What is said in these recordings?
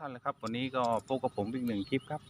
ท่านเลยครับ วันนี้ก็พบกับผมอีกหนึ่งคลิปครับ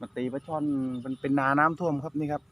มาตีปลาช่อนมันเป็นนาน้ำท่วมครับนี่ครับ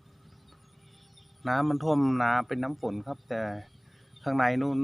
น้ำมันท่วมนาเป็นน้ำฝนครับ แต่ข้างในนู่น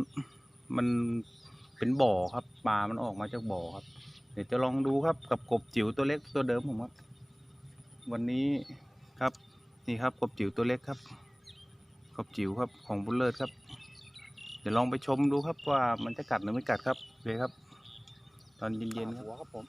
มันเป็นบ่อครับปลามันออกมาจากบ่อครับ เดี๋ยวจะลองดูครับกับกบจิ๋วตัวเล็กตัวเดิมผมครับ วันนี้ครับนี่ครับกบจิ๋วตัวเล็กครับกบจิ๋วครับของบุญเลิศครับ เดี๋ยวลองไปชมดูครับว่ามันจะกัดหรือไม่กัดครับเลยครับ ตอนเย็นๆครับ หัวครับผม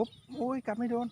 ปุ๊บโอ้ยกัดไม่โดน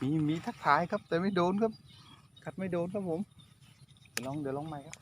มีมีทักทายครับ แต่ไม่โดนครับกัดไม่โดนครับผมเดี๋ยวลองเดี๋ยวลองใหม่ครับ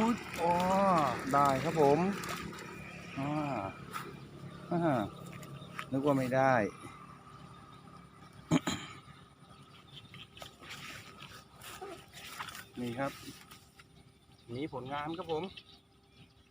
อุ้ยอ๋อได้ครับผมอ่าอ่านึกว่าไม่ได้ นี่ครับ นี่ผลงานครับผม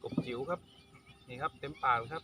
กบจิ๋วครับ นี่ครับ เต็มปากเลยครับ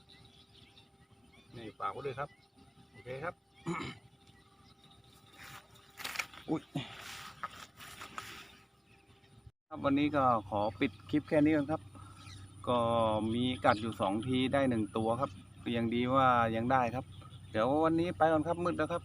นี่ปากก็เลยครับ โอเคครับ อุ้ย ครับวันนี้ก็ขอปิดคลิปแค่นี้ก่อนครับ ก็มีกัดอยู่สองทีได้หนึ่งตัวครับยังดีว่ายังได้ครับ เดี๋ยววันนี้ไปก่อนครับมืดแล้วครับ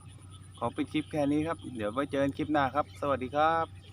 ขอปิดคลิปแค่นี้ครับ เดี๋ยวไว้เจอกันคลิปหน้าครับ สวัสดีครับ